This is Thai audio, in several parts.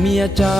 เมียจ๋า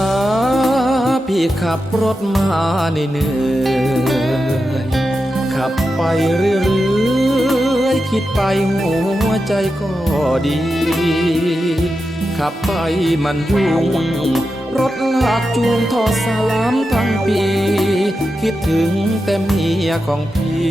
พี่ขับรถมาเหนื่อยขับไปเรื่อยๆคิดไปหัวใจก็ดี ขับไปมันยุ่งรถลากจูงทอสลามทั้งปี คิดถึงแต่เมียของพี่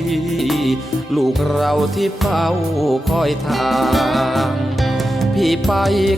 ลูกเราที่เฝ้าคอยทาง พี่ไป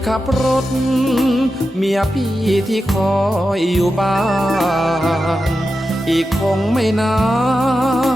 ขับรถ เมียพี่ที่คอยอยู่บ้าน อีกคงไม่นา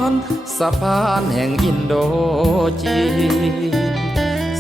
น สะพานแห่งอินโดจีน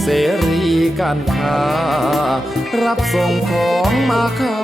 เสรีการค้า รับส่งของมาเข้า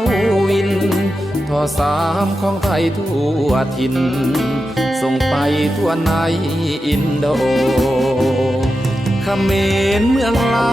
วินทอสามของไทยทั่วถิ่นส่งไปทั่วในอินโด เขมรเมืองลา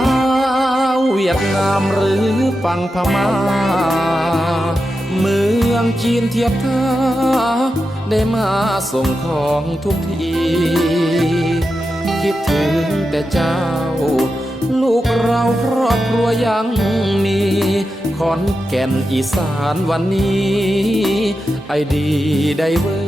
วเวียดนามหรือฝั่งพม่า เมืองจีนเทียบท่าได้มาส่งของทุกที คิดถึงแต่เจ้า ลูกเราครอบครัวยังมีขอนแก่นอีสานวันนี้ ไอดีได้เวอ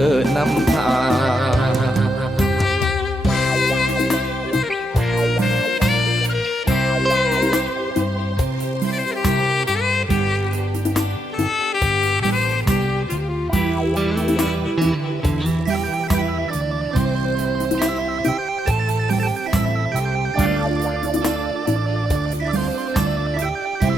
ร์นำทาง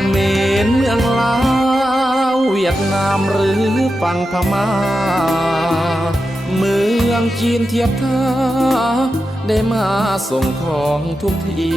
มรเมืองลาวเวียดนามหรือฝั่งพม่า เมืองจีนเทียบท่าได้มาส่งของทุกที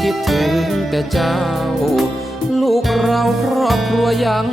คิดถึงแต่เจ้า ลูกเราครอบครัวยัง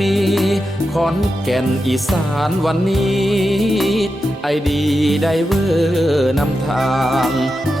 มีขอนแก่นอีสานวันนี้ไอดีได้เวอร์นำทาง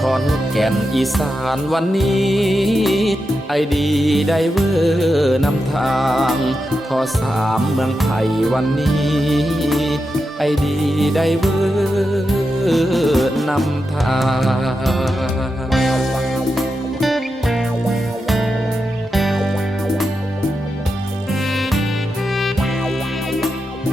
ขอนแก่นอีสานวันนี้ ไอดีได้เวอร์นำทางทอสามเมืองไทยวันนี้ ไอดีได้เวอร์นำทาง